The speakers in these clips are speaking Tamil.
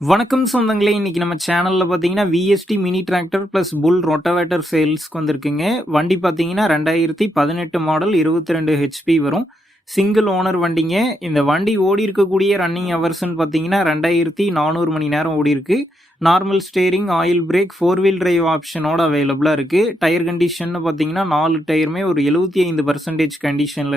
வணக்கம் சொந்தங்களே இன்னைக்கு நம்ம சேனல்ல பாத்தீங்கன்னா VST mini tractor plus full rotavator சேல்ஸ்க்கு வந்திருக்குங்க. வண்டி பாத்தீங்கன்னா ரெண்டாயிரத்தி பதினெட்டு மாடல் இருபத்தி ரெண்டு ஹெச்பி வரும். சிங்கிள் ஓனர் வண்டிங்க. இந்த வண்டி ஓடி இருக்கக்கூடிய ரன்னிங் ஹவர்ஸ்ன்னு பார்த்தீங்கன்னா ரெண்டாயிரத்தி நானூறு மணி நேரம் ஓடி இருக்கு. Normal steering oil brake four wheel drive ஆப்ஷனோட அவைலபிளாக இருக்குது டயர் கண்டிஷன் பார்த்தீங்கன்னா நாலு டயருமே ஒரு எழுபத்தி ஐந்து பர்சன்டேஜ் கண்டிஷனில்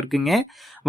இருக்குங்க.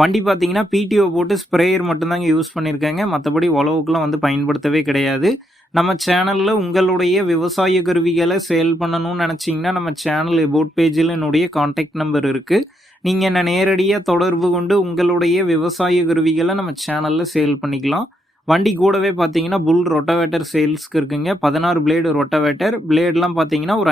வண்டி பார்த்தீங்கன்னா பிடிஓ போட்டு ஸ்ப்ரேயர் மட்டும்தாங்க யூஸ் பண்ணியிருக்காங்க மற்றபடி உழவுக்குலாம் வந்து பயன்படுத்தவே கிடையாது. நம்ம சேனலில் உங்களுடைய விவசாய கருவிகளை சேல் பண்ணணும்னு நினச்சிங்கன்னா நம்ம சேனல் போட் பேஜில் என்னுடைய காண்டாக்ட் நம்பர் இருக்குது நீங்கள் என்ன நேரடியாக தொடர்பு கொண்டு உங்களுடைய விவசாய கருவிகளை நம்ம சேனலில் சேல் பண்ணிக்கலாம். வண்டி கூடவே பார்த்தீங்கன்னா புல் ரொட்டவேட்டர் சேல்ஸ்க்கு இருக்குங்க. பதினாறு பிளேடு ரொட்டவேட்டர் பிளேட்லாம் பார்த்தீங்கன்னா ஒரு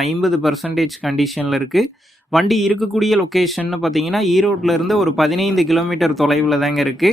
ஐம்பது பர்சன்டேஜ் கண்டிஷனில் இருக்குது வண்டி இருக்கக்கூடிய லொக்கேஷன் பார்த்தீங்கன்னா ஈரோட்ல இருந்து ஒரு பதினைந்து கிலோமீட்டர் தொலைவில் தாங்க இருக்கு.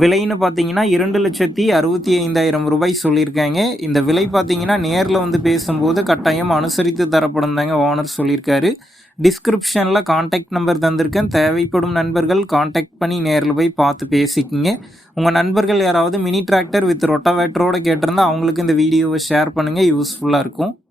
விலைன்னு பார்த்தீங்கன்னா இரண்டு லட்சத்தி அறுபத்தி ஐந்தாயிரம் ரூபாய் சொல்லியிருக்காங்க. இந்த விலை பார்த்தீங்கன்னா நேரில் வந்து பேசும்போது கட்டாயம் அனுசரித்து தரப்படும் தாங்க ஓனர் சொல்லியிருக்காரு. டிஸ்கிரிப்ஷனில் காண்டாக்ட் நம்பர் தந்திருக்கேன். தேவைப்படும் நண்பர்கள் காண்டாக்ட் பண்ணி நேரில் போய் பார்த்து பேசிக்கிங்க. உங்கள் நண்பர்கள் யாராவது மினி டிராக்டர் வித் ரொட்டவேட்டரோட கேட்டிருந்தா அவங்களுக்கு இந்த வீடியோவை ஷேர் பண்ணுங்கள் யூஸ்ஃபுல்லாக இருக்கும்.